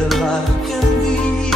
the life can be.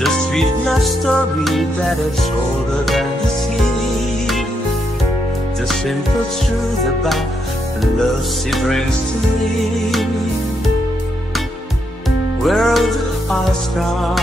The sweet love story that is older than the sea. The simple truth about the love she brings to me. World of stars.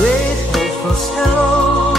Wait for hello.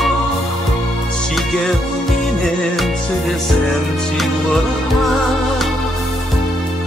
She gave meaning to this empty world.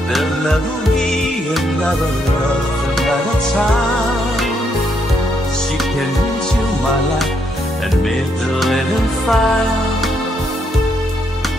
There'll never be another love another time. She came into my life and made the linen fire.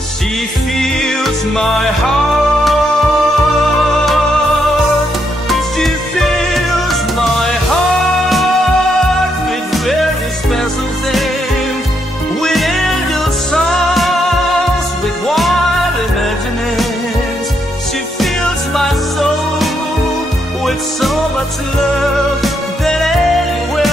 She feels my heart.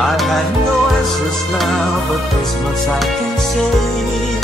I have no answers now, but this much I can say.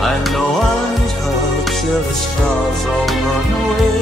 I know I'll need her till the stars all run away,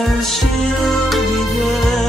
and she'll be there.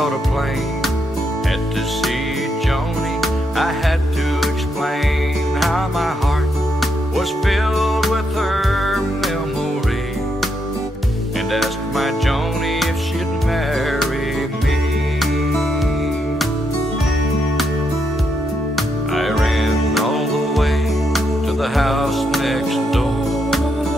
caught a plane, had to see Joni. I had to explain how my heart was filled.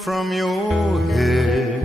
from your head.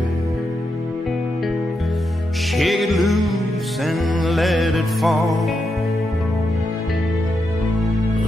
Shake it loose and let it fall.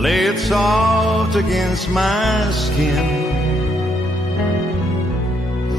Lay it soft against my skin,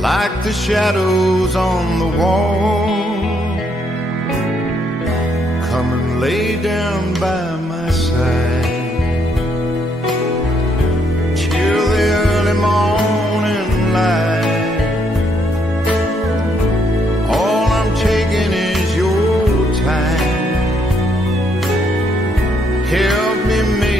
like the shadows on the wall. Come and lay down by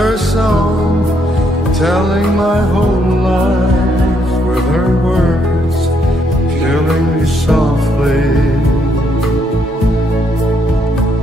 her song, telling my whole life with her words, killing me softly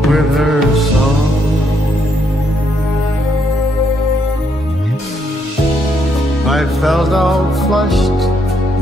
with her song. I felt all flushed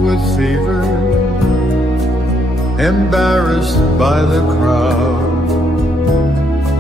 with fever, embarrassed by the crowd.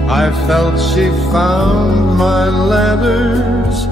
I felt she found my letters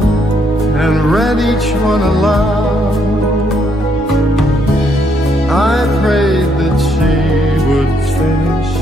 and read each one aloud. I prayed that she would finish,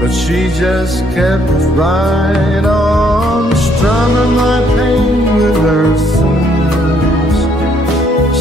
but she just kept right on strumming my pain with her fingers,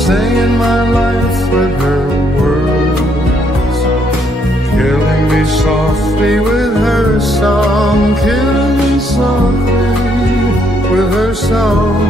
singing my life with her killing me softly with her song, killing me softly with her song,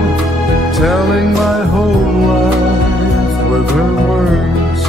telling my whole life with her words,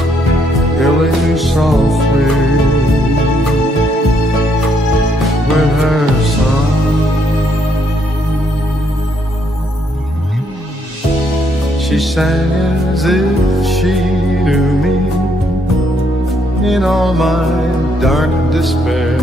killing me softly with her song. She sang as if she knew me in all my dark despair.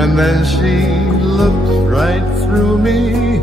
And then she looked right through me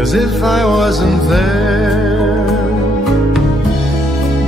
as if I wasn't there.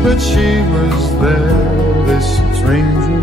But she was there, this stranger,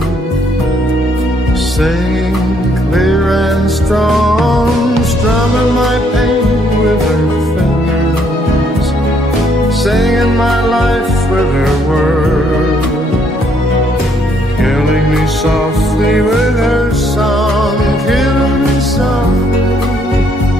singing clear and strong, strumming my pain with her fingers, singing my life with her words, me softly with her song, killing me softly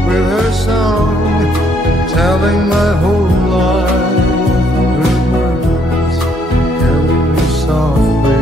with her song, telling my whole life. With words, killing me softly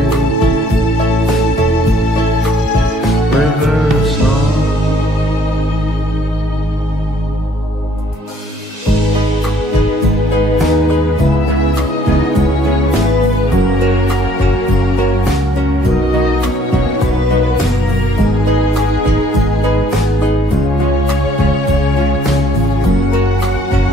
with her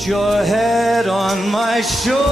Put your head on my shoulder.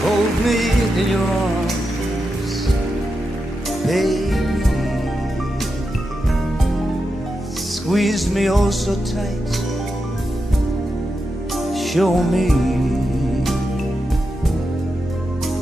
Hold me in your arms, baby. Squeeze me oh so tight. Show me,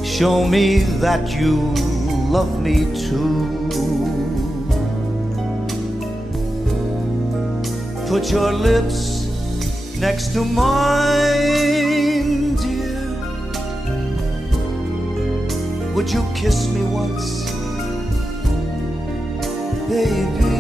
show me that you lips next to mine, dear. Would you kiss me once, baby?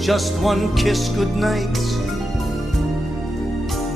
Just one kiss, good night.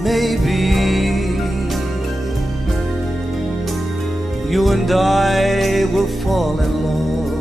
Maybe you and I will fall in love.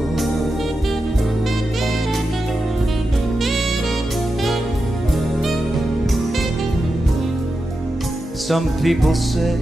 Some people say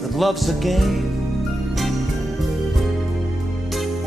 that love's a game,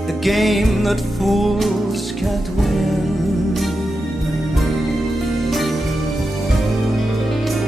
a game that fools can't win.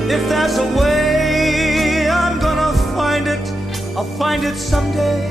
If there's a way, I'm gonna find it, I'll find it someday.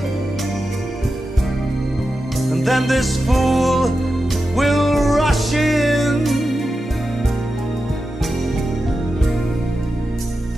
And then this fool will rush in.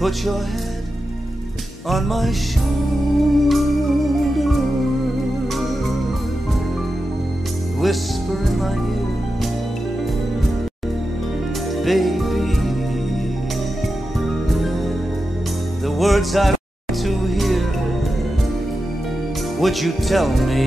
Put your head on my shoulder. Whisper in my ear, baby. The words I want to hear. Would you tell me?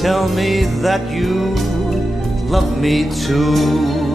Tell me that you love me too.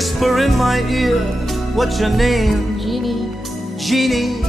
Whisper in my ear, what's your name? Jeannie, Jeannie.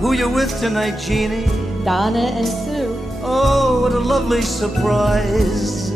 Who you with tonight, Jeannie? Donna, and Sue. Oh, what a lovely surprise.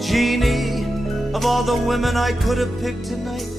Jeannie, of all the women I could have picked tonight,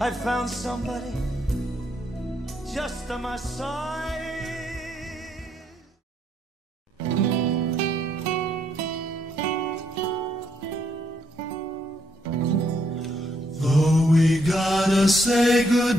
I found somebody just on my side.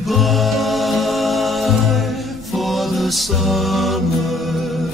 Goodbye for the summer,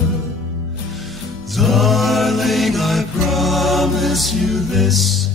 darling, I promise you this.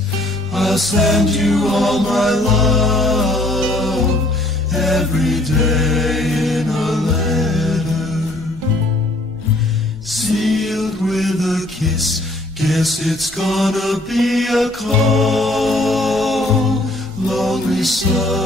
I'll send you all my love every day in a letter, sealed with a kiss. Guess it's gonna be a cold, lonely summer,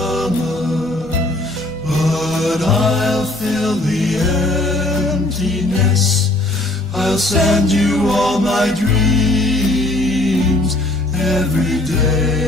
fill the emptiness. I'll send you all my dreams every day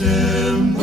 September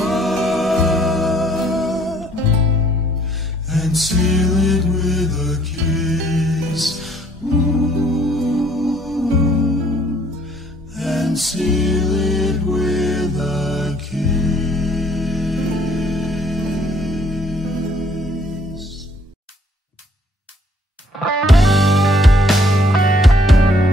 and seal